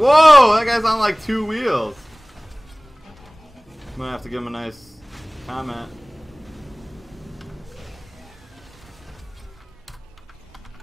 Whoa, that guy's on like two wheels. I'm gonna have to give him a nice comment.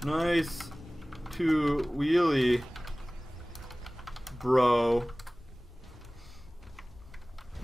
Nice two wheelie, bro.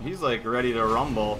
He's like ready to rumble.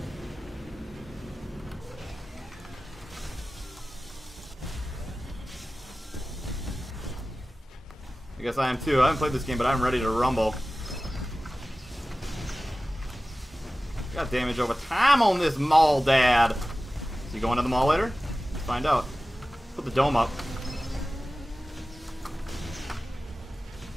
Guess I am too. I haven't played this game, but I'm ready to rumble. Got damage over time on this mall, Dad. Is he going to the mall later? Let's find out. Put the dome up.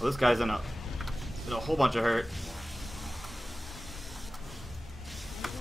Well, this guy's in a, in a whole bunch of hurt.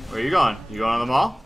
Where are you going? You going to the mall?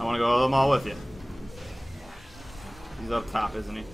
I want to go to the mall with you. He's up top, isn't he?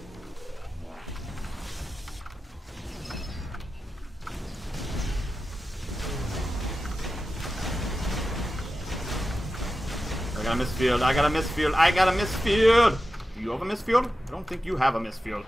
I got a mist field. I got a mist field. I got a mist field. Do you have a mist field? I don't think you have a mist field.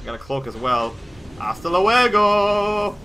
I got a cloak as well. Hasta luego!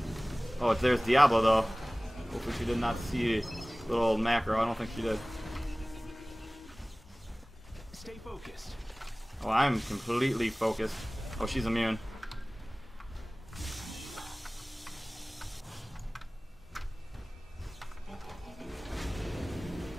Oh, there's Diablo, though. Hopefully she did not see little old macro. I don't think she did. Stay focused. Oh, I'm completely focused. Oh, she's immune.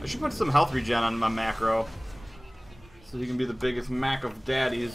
I should put some health regen on my macro. So he can be the biggest mac of daddies.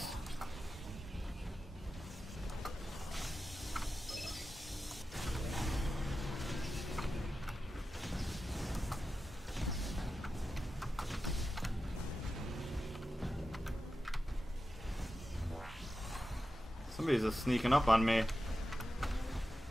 Somebody's just sneaking up on me.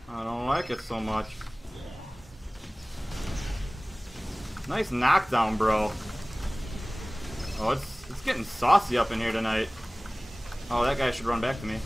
I don't like it so much. Nice knockdown, bro. Oh, it's it's getting saucy up in here tonight. Oh, that guy should run back to me.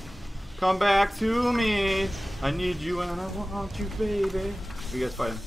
Come back to me. I need you and I want you, baby. You guys fighting?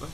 What?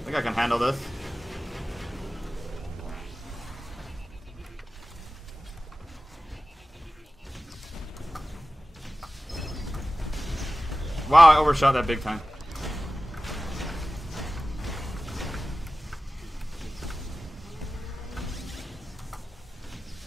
I think I can handle this. Wow, I overshot that big time.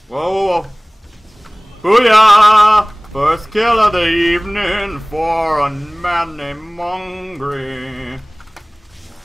Whoa, whoa, whoa. Booyah! First kill of the evening for a man named Mungry.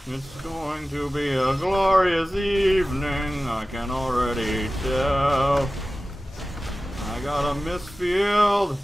It's going to be a glorious evening, I can already tell. I got a mist field.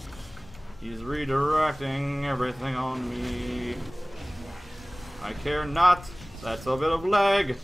He's redirecting everything on me. I care not. That's a bit of lag.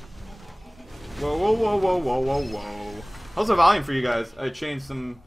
Whoa, whoa, whoa, whoa, whoa, whoa, whoa. How's the volume for you guys? I changed some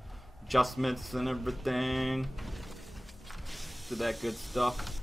adjustments and everything. Did that good stuff.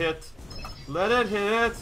Hit. Let it hit.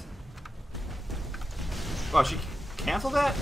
Oh, she canceled that?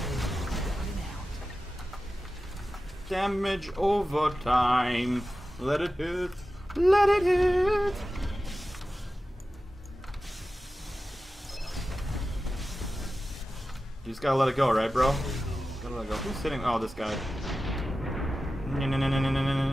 Damage over time. Let it hit. Let it hit. You just gotta let it go, right, bro? Gotta let it go. Who's sitting? Oh, this guy. No, no, no, no, no, no, no,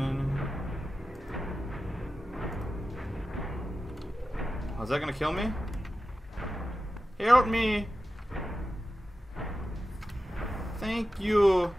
is that gonna kill me? Help me! Thank you.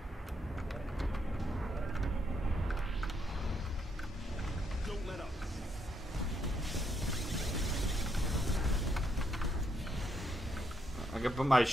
I can put my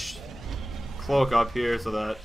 cloak up here so that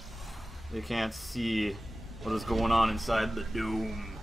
they can't see what is going on inside the dome.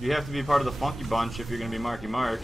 You have to be part of the funky bunch if you're gonna be Marky Mark.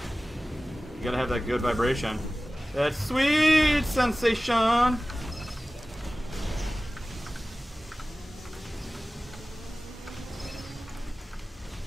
You gotta have that good vibration. That sweet sensation!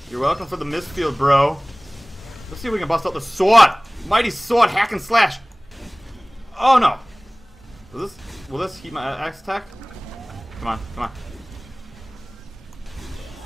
You're welcome for the mist field, bro. Let's see if we can bust out the sword! Mighty sword, hack and slash! Oh no! Will this, will this heat my axe attack? Come on, come on.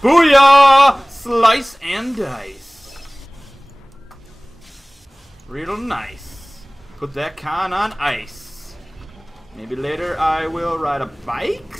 Booyah! Slice and dice. Real nice. Put that con on ice. Maybe later I will ride a bike.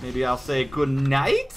Maybe I'll say good night.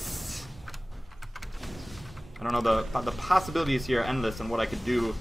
I don't know the the possibilities here are endless and what I could do.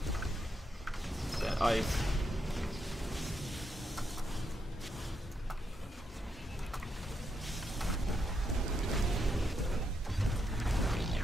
That ice.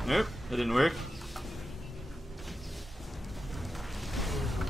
Nope, that didn't work.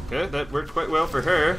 Okay, that worked quite well for her.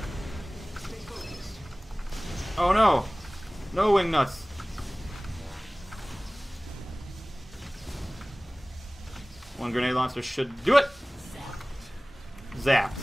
Oh no! No wing nuts. One grenade launcher should do it! Zapped.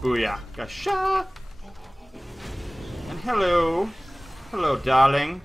Booyah. Got shot! And hello. Hello, darling.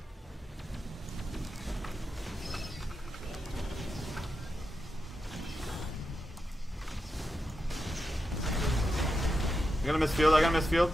I got a mist field, I got a mist field.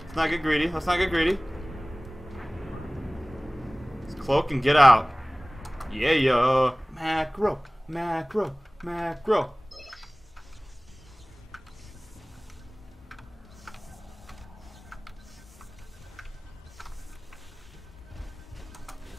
Let's not get greedy. Let's not get greedy. Let's cloak and get out. Yeah, yeah. Macro, macro, macro.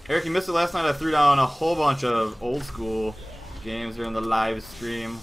Eric, you missed it last night. I threw down a whole bunch of old school games during the live stream.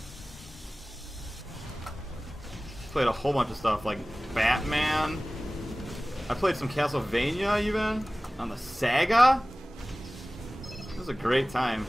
Played a whole bunch of stuff like Batman. I played some Castlevania even on the Sega. It was a great time.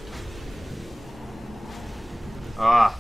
Ah.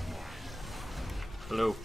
Hello.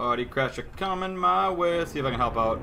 Party crasher coming my way. Let's see if I can help out.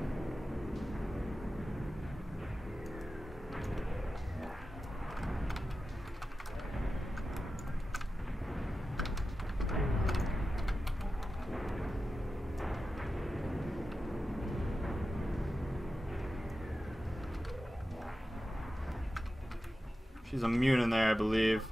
She's immune in there, I believe.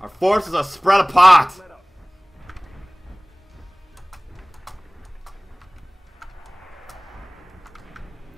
Our forces are spread apart. Let up.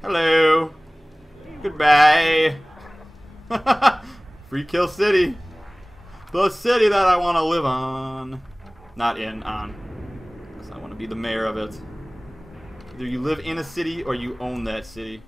Hello. Goodbye. Free Kill City. The city that I want to live on. Not in, on. Because I want to be the mayor of it. Either you live in a city or you own that city.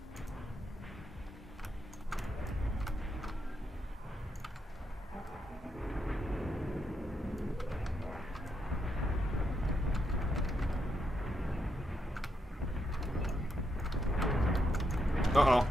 Uh-oh.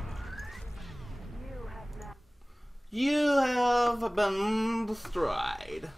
You have been destroyed.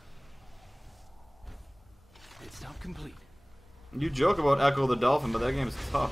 Pit stop complete. You joke about Ecco the Dolphin, but that game is tough.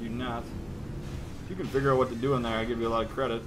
You not. If you can figure out what to do in there, I give you a lot of credit.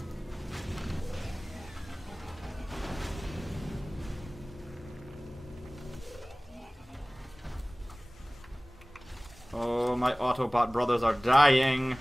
Oh, my Autobot brothers are dying.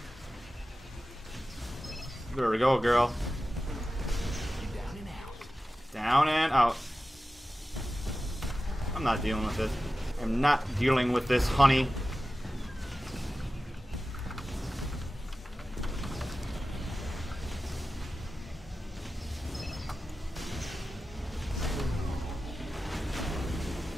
There we go, girl. Down and out. I'm not dealing with this. I'm not dealing with this, honey.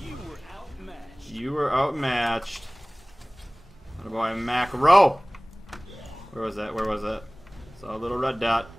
You were outmatched. You were outmatched. What boy Macro? Where was that? Where was that? Saw a little red dot.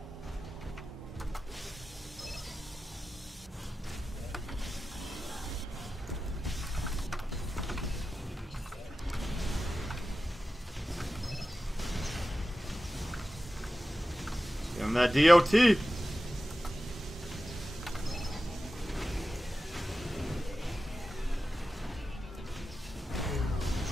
That DOT.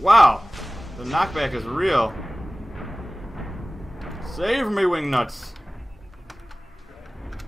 Wow, the knockback is real. Save me, Wingnuts!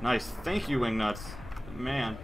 Nice. Thank you, Wingnuts. Man.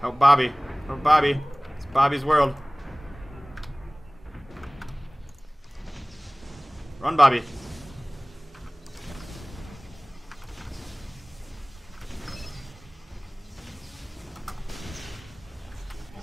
Help Bobby. Help Bobby. Bobby's world. Run, Bobby.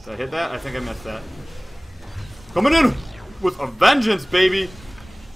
Did I hit that? I think I missed that. Coming in with a vengeance, baby!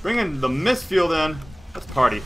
Bringing the mist field in. Let's party.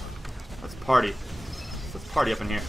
Let's party. Let's party up in here.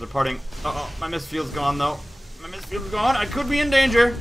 Guys are partying. Uh oh, my mist field's gone though. My mist field's gone. I could be in danger.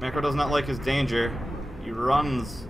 Macro does not like his danger. He runs.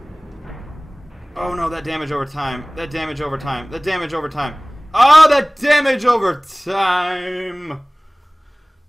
Oh no, that damage over time. That damage over time. That damage over time. Oh, that damage over time.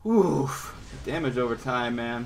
Oof. Damage over time, man.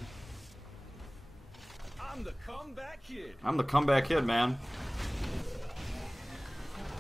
I'm the comeback kid. I'm the comeback kid, man.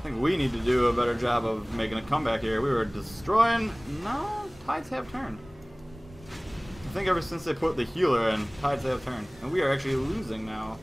I think we need to do a better job of making a comeback here. We were destroying... No, tides have turned. I think ever since they put the healer in, tides have turned. And we are actually losing now.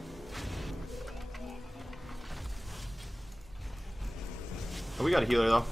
Oh, we got a healer, though.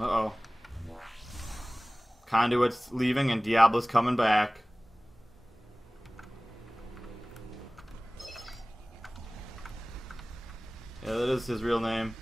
Uh-oh. Conduit's leaving and Diablo's coming back. Yeah, that is his real name.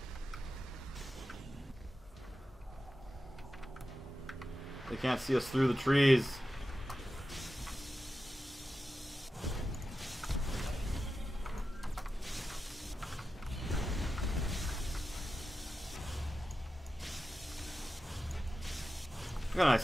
They can't see us through the trees.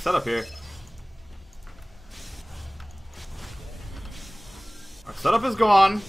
Setup here. Our setup is gone.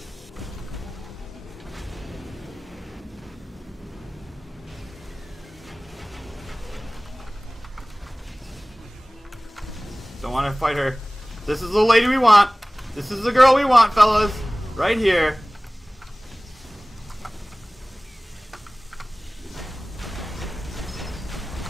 Don't want to fight her. This is the lady we want. This is the girl we want, fellas. Right here.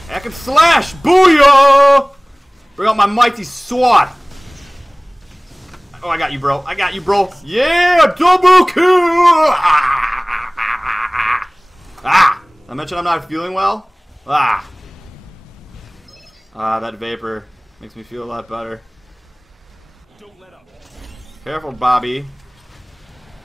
I can slash! Booyah! Bring out my mighty sword. Oh, I got you, bro. I got you, bro. Yeah! Double kill! Ah! I mentioned I'm not feeling well? Ah. Ah, that vapor makes me feel a lot better. Don't let up. Careful, Bobby.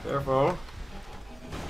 Careful.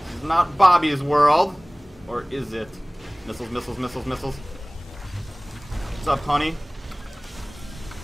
This is not Bobby's world. Or is it? Missiles, missiles, missiles, missiles. What's up, honey?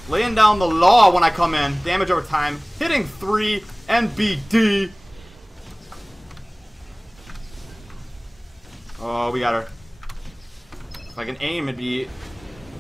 Laying down the law when I come in. Damage over time. Hitting 3. NBD. Oh, we got her. If I can aim, it'd be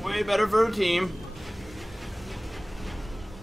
way better for the team.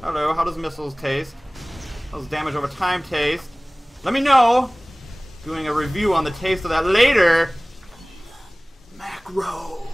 Hello, how does missiles taste? How does damage over time taste? Let me know! Doing a review on the taste of that later. Macro.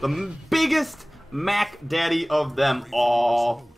The biggest Mac Daddy of them all.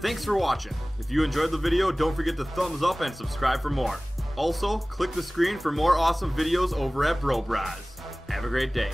Thanks for watching. If you enjoyed the video, don't forget to thumbs up and subscribe for more. Also, click the screen for more awesome videos over at Bro Brahs. Have a great day.